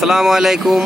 আসসালামু আলাইকুম।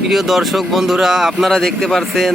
প্রিয় দর্শক বন্ধুরা, আপনারা দেখতে পারছেন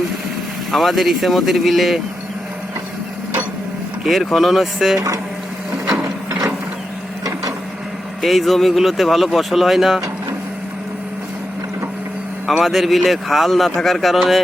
আমাদের ইসেমতির বিলে ঘের খনন হচ্ছে। এই জমিগুলোতে ভালো ফসল হয় না। আমাদের বিলে খাল না থাকার কারণে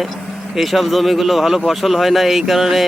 এইসব জমিগুলো ভালো ফসল হয় না। এই কারণে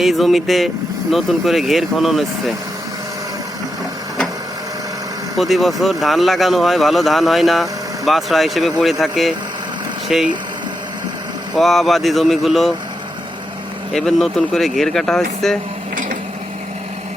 এই জমিতে নতুন করে ঘের খনন হচ্ছে। প্রতি বছর ধান লাগানো হয়, ভালো ধান হয় না বাসরা হিসেবে পড়ে থাকে। সেই অআবাদি জমিগুলো এবার নতুন করে ঘের কাটা হচ্ছে।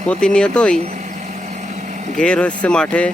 প্রতিনিয়তই ঘের হচ্ছে মাঠে।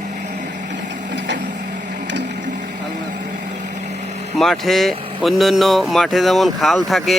মাঠে, অন্য অন্য মাঠে যেমন খাল থাকে,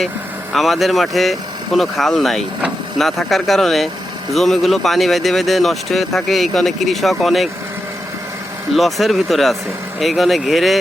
আমাদের মাঠে কোনো খাল নাই। না থাকার কারণে জমিগুলো পানি বেঁধে বেঁধে নষ্ট হয়ে থাকে। এই কারণে কৃষক অনেক লসের ভিতরে আছে। এইখানে ঘেরে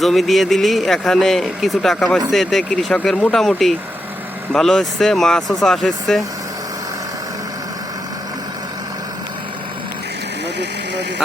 জমি দিয়ে দিলি, এখানে কিছু টাকা পাচ্ছে, এতে কৃষকের মোটামুটি ভালো হচ্ছে, মাছও চাষ হচ্ছে।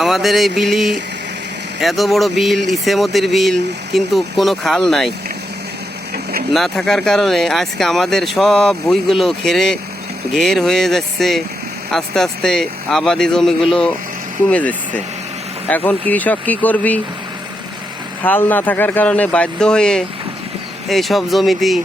আমাদের এই বিলি, এত বড় বিল, ইসেমতির বিল, কিন্তু কোনো খাল নাই। না থাকার কারণে আজকে আমাদের সব ভুইগুলো খেরে ঘের হয়ে যাচ্ছে, আস্তে আস্তে আবাদি জমিগুলো কমে যাচ্ছে। এখন কৃষক কি করবি? খাল না থাকার কারণে বাধ্য হয়ে এই সব জমিতে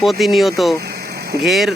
প্রতিনিয়ত ঘের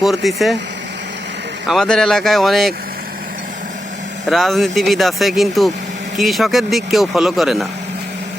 করতেছে। আমাদের এলাকায় অনেক রাজনীতিবিদ আছে, কিন্তু কৃষকের দিক কেউ ফলো করে না।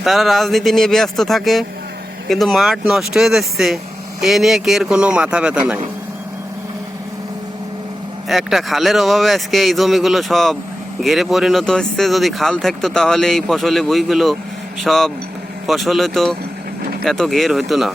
তারা রাজনীতি নিয়ে ব্যস্ত থাকে, কিন্তু মাঠ নষ্ট হয়ে যাচ্ছে। এ নিয়ে কের কোনো মাথা ব্যথা নাই। একটা খালের অভাবে আজকে এই জমিগুলো সব ঘেরে পরিণত হচ্ছে। যদি খাল থাকতো তাহলে এই ফসলে বইগুলো সব ফসল হতো, এত ঘের হতো না।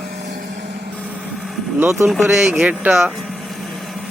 নতুন করে এই ঘেরটা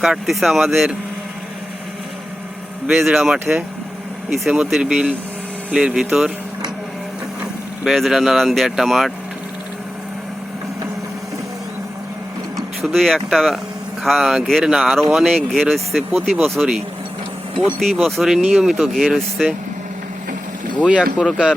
কাটতেছে আমাদের বেজড়া মাঠে, ইসেমতির বিলের ভিতর। বেজড়া নারায়ণ দিয়ে একটা মাঠ। শুধুই একটা ঘের না, আরও অনেক ঘের হচ্ছে প্রতি বছরই। প্রতি বছরে নিয়মিত ঘের হচ্ছে। বই এক প্রকার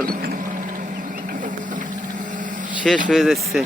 শেষ হয়ে যাচ্ছে।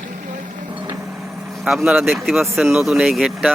আপনারা দেখতে পাচ্ছেন নতুন এই ঘেরটা।